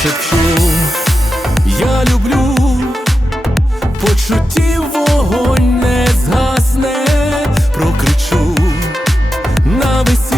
прошепчу, я люблю, почуттів вогонь не згасне, прокричу. На весь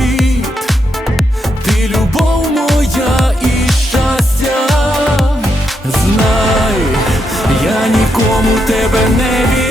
ти любов моя і щастя, знай, я нікому тебе не віддам,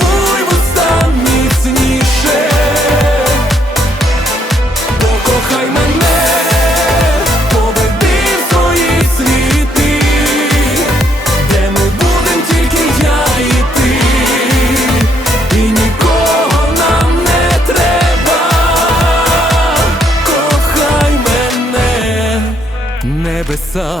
небеса,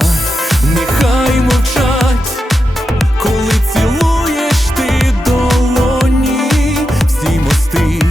нехай мовчать, коли цілуєш ти долоні, всі мости,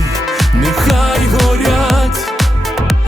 нехай горять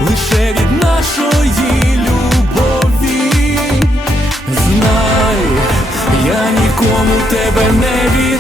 лише від нашої любові. Знай, я нікому тебе не віддам.